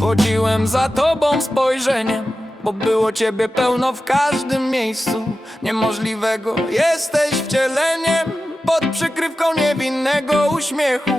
Chodziłem za tobą spojrzeniem Bo było ciebie pełno w każdym miejscu. Niemożliwego jesteś wcieleniem Pod przykrywką niewinnego uśmiechu.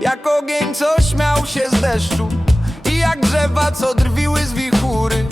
Jak ogień, co śmiał się z deszczu I jak drzewa, co drwiły z wichury.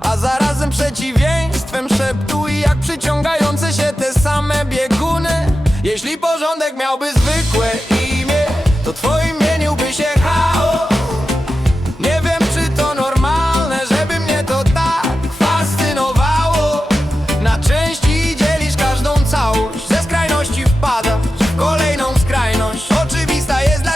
A zarazem przeciwieństwem szeptu I jak przyciągające się te same bieguny. Jeśli porządek miałby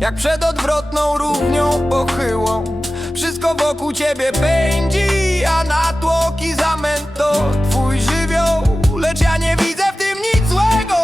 jak przed odwrotną równią pochyłą. Wszystko wokół ciebie pędzi A na tłoki zamęt to twój żywioł Lecz ja nie widzę w tym nic złego.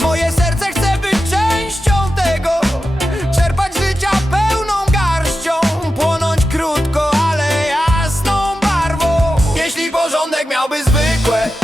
Moje serce chce być częścią tego Czerpać życia pełną garścią. Płonąć krótko, ale jasną barwą. Jeśli porządek miałby zwykłe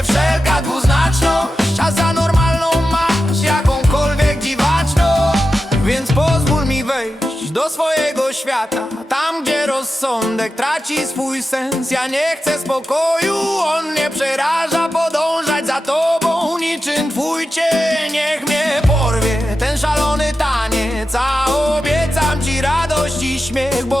swojego świata. Tam gdzie rozsądek traci swój sens Ja nie chcę spokoju, on mnie przeraża Podążać za tobą niczym twój cień. Niech mnie porwie ten szalony taniec A obiecam ci radość i śmiech Bo